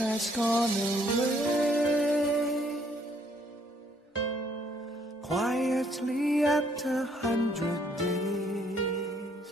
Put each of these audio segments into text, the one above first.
has gone away. Quietly at a hundred days,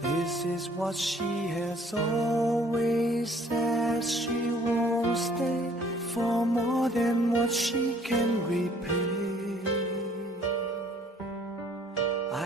this is what she has always said. She won't stay for more than what she can repay.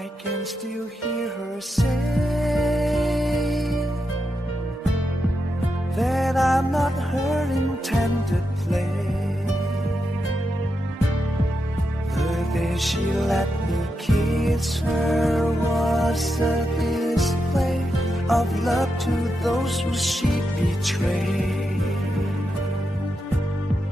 I can still hear her say.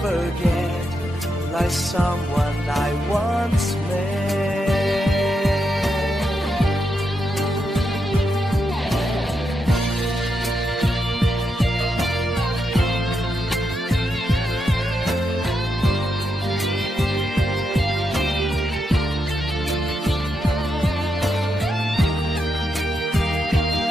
forget like someone I once met.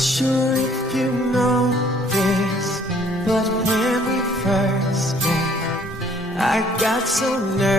sure if you know this, but when we first met, I got so nervous.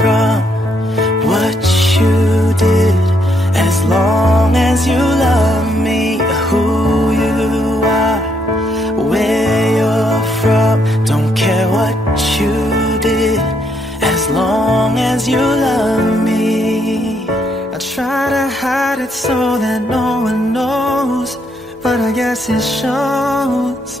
as long as you love me. I try to hide it so that no one knows, but I guess it shows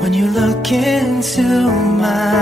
when you look into my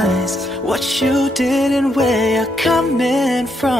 eyes. What you did and where you're coming from.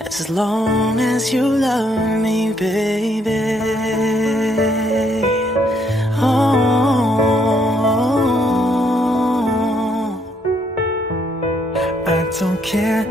As long as you love me, baby. 天。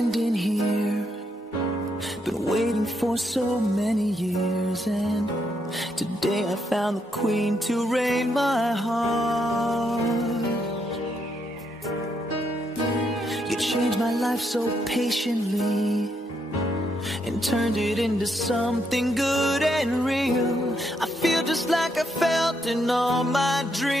something good and real. I feel just like I felt in all my dreams.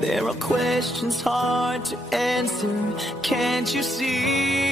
There are questions hard to answer, can't you see?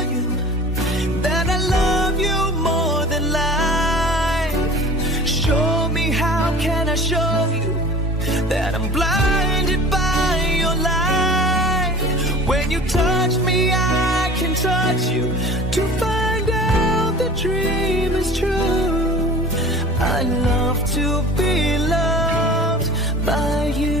to be loved by you.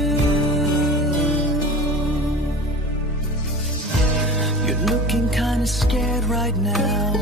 You're looking kinda scared right now.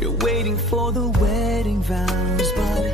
You're waiting for the wedding vows, but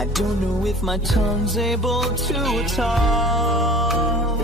I don't know if my tongue's able to talk.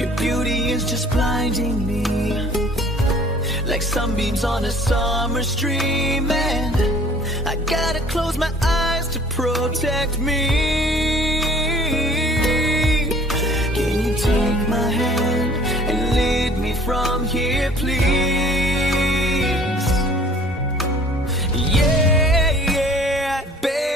Your beauty is just blinding me like sunbeams on a summer stream. And I gotta close my eyes to protect me.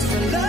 It's love.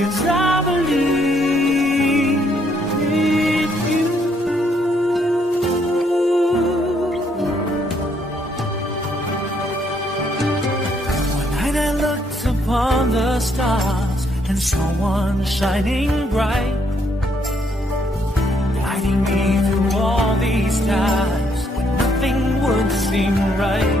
me through all these times when nothing would seem right.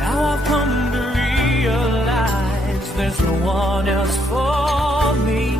Now I've come to realize there's no one else for me.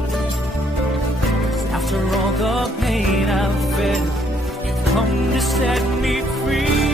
Cause after all the pain I've felt, you've come to set me free.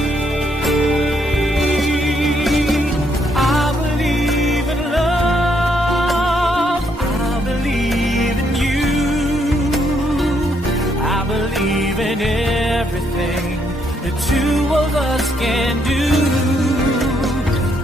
in everything the two of us can do.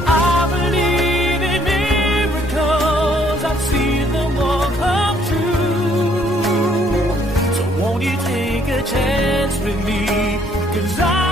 I believe in miracles, I've seen them all come true. So won't you take a chance with me? Cause I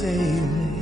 save me,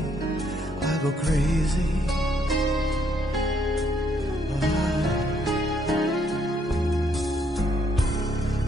I go crazy.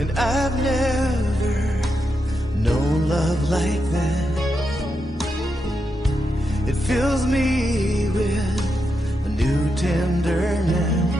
And I've never known love like that. It fills me with a new tenderness.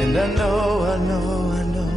And I know, I know, I know.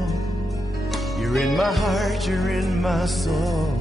You're in my heart, you're in my soul.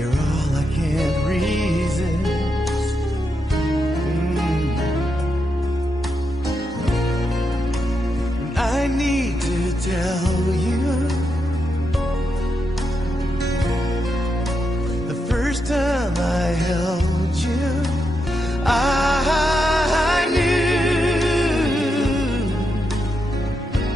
You're all I can't resist.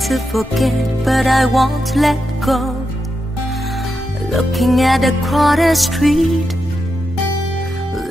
To forget, but I won't let go. Looking at a crowded street,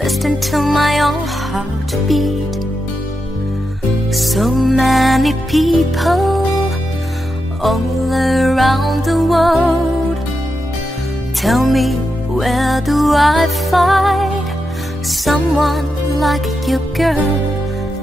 listening to my own heart beat. So many people all around the world. Tell me, where do I find someone like you, girl?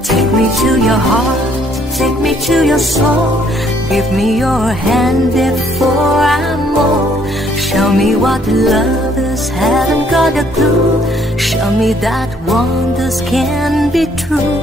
Take me to your heart, take me to your soul. Give me your hand before I'm old. Show me what lovers haven't got a clue. Show me that wonders can be true.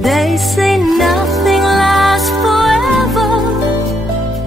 They say nothing lasts forever.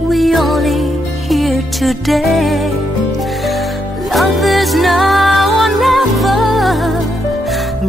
We only here today. Love is now or never.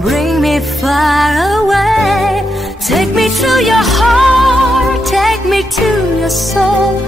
Bring me far away. Take me to your heart. Me to your soul.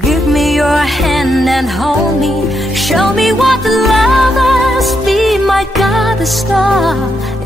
Give me your hand and hold me. Show me what lovers be. My God, the star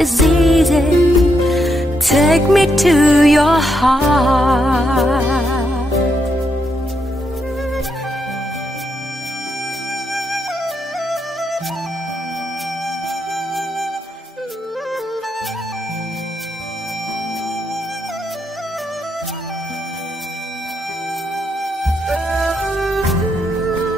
is easy. Take me to your heart.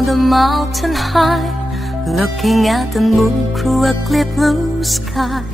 On the mountain high, looking at the moon through a clear blue sky.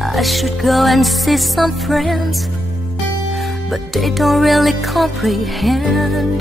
I should go and see some friends, but they don't really comprehend.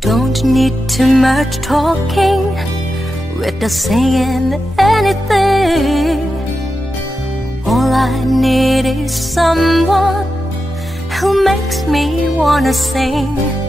Don't need too much talking without saying anything. All I need is someone who makes me wanna sing.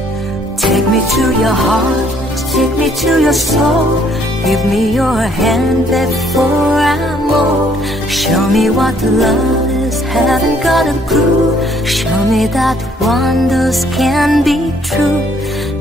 Take me to your heart, take me to your soul. Give me your hand before I'm old. Show me what love is, haven't got a clue. Show me that wonders can be true.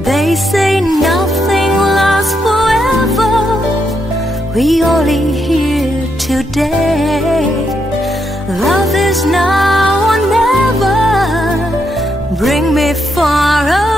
They say nothing lasts forever. We only here today. Love is now or never. Bring me far away.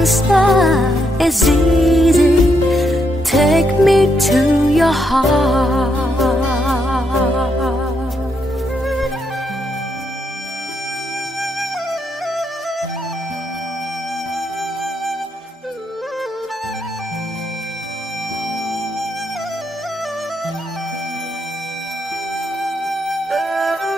It's easy. Take me to your heart.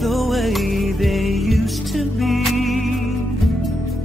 The way they used to be,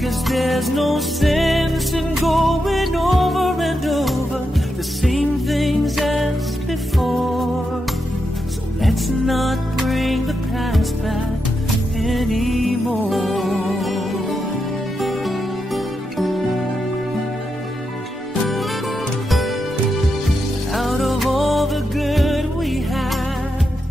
cause there's no sense in going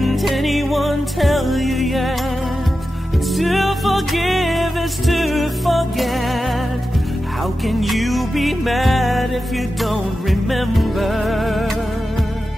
Didn't anyone tell you yet? To forgive is to forget. How can you be mad if you don't remember?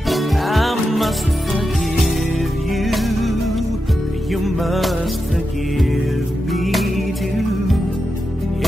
I must forgive you. You must forgive me too.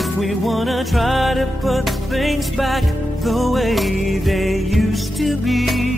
If we wanna try to put things back the way they used to be.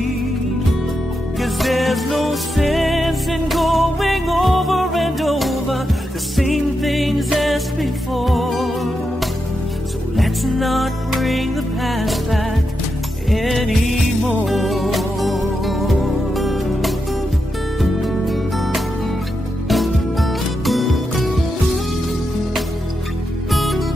There's no sense in going over and over the same things as before. So let's not bring the past back anymore.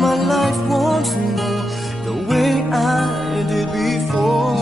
My life once more the way I did before.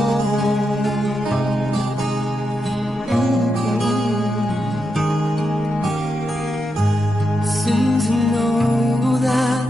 Since I know that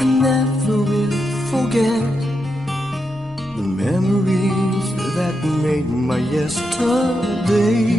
I never will forget the memories that made my yesterday.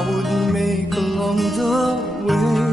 I would make along the way.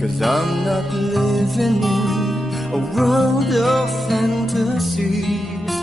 Cause I'm not living in a world of fantasies.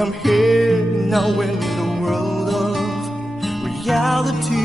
I'm here now in the world of reality.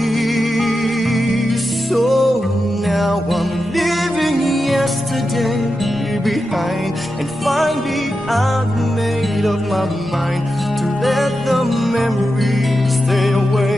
So now I'm leaving yesterday behind, and finally I've made up my mind let the memories stay away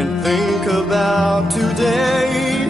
and think about today.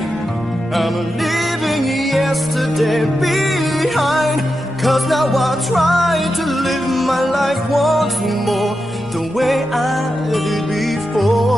I'm leaving yesterday behind. Cause now I try to live my life once more the way I did before.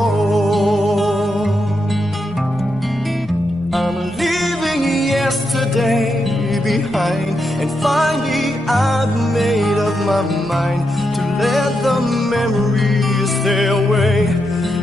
I'm leaving yesterday behind, and finally I've made up my mind let the memories stay away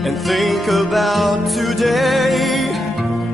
and think about today.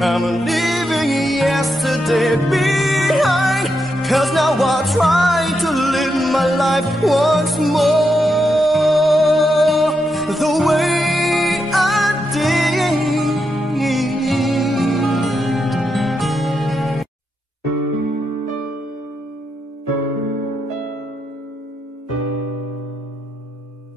I'm leaving yesterday behind, cause now I try to live my life once more.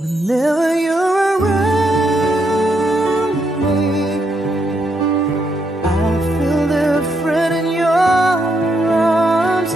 Whenever you're around me, I feel different in your arms.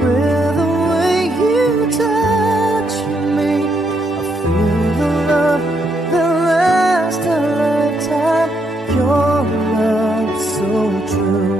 With the way you touch me, I feel the love that lasts a lifetime. Your love so true,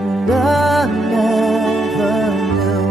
and I never knew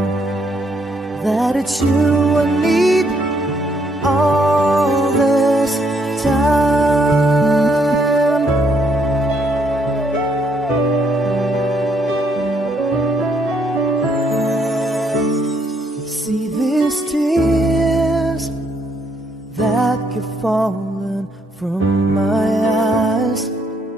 that it's you.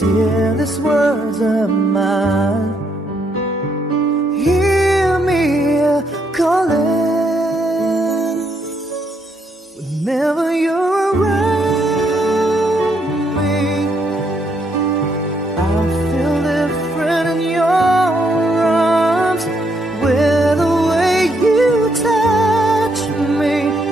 these this words of mine.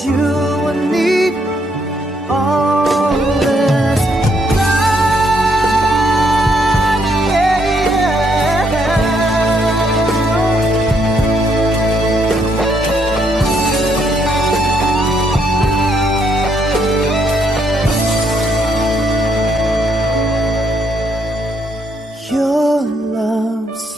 you.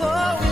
oh,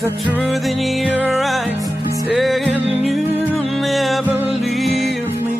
There's a truth in your eyes saying you never leave me.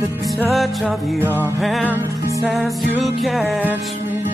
The touch of your hand says you'll catch me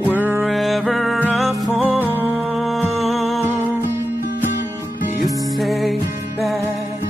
wherever I fall. You say best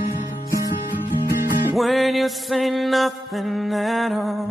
when you say nothing at all.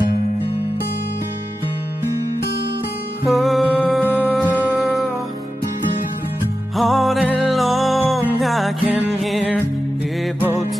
Oh.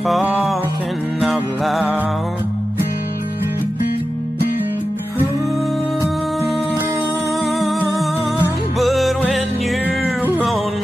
Talking out loud. But when you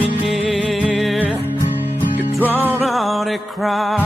me near, you out a crowd.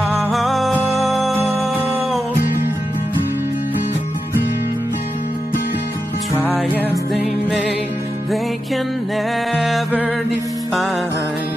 Try as they may, they can never define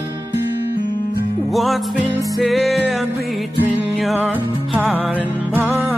what's been said your heart and mine.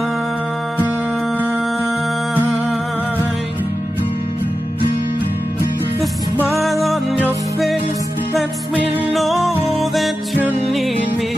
The smile on your face lets me know that you need me.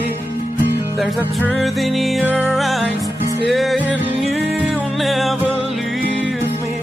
There's a truth in your eyes saying you'll never leave me.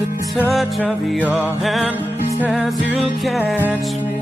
The touch of your hand says you'll catch me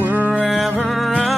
wherever I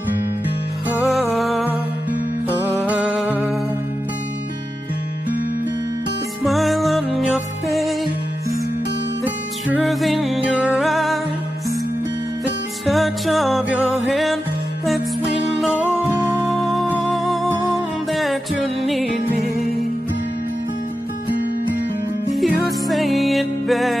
Say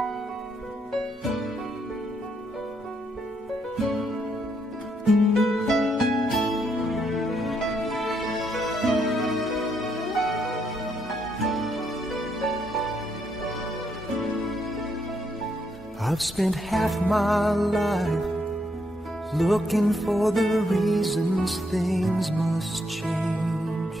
looking for the reasons things must change.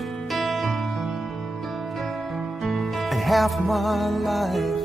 And half my life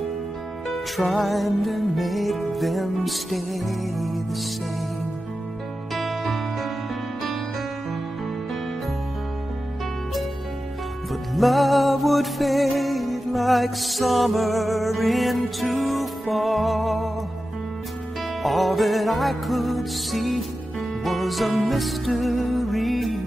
trying to make them stay the same. But love would fade like summer into fall. All that I could see was a mystery.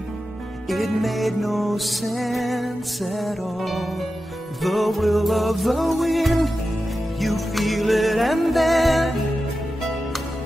It made no sense at all. The will of the wind, you feel it and then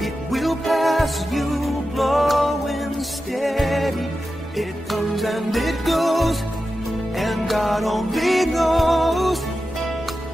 it will pass you blowing steady. It comes and it goes, and God only knows.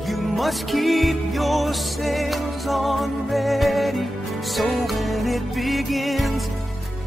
You must keep your sails on ready. So when it begins,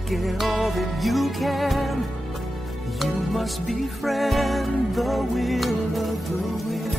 get all that you can. You must befriend the will of the wind.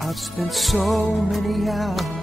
I've spent so many hours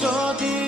so different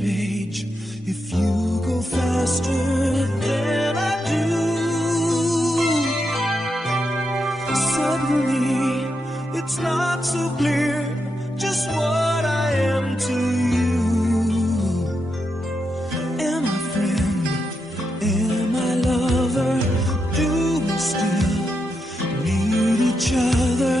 each other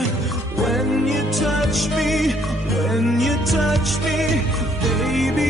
when you touch me, when you touch me, baby.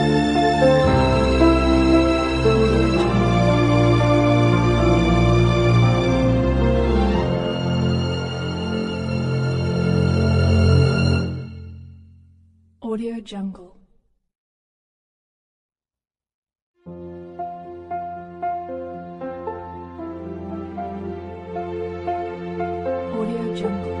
Jungle.